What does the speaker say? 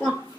point.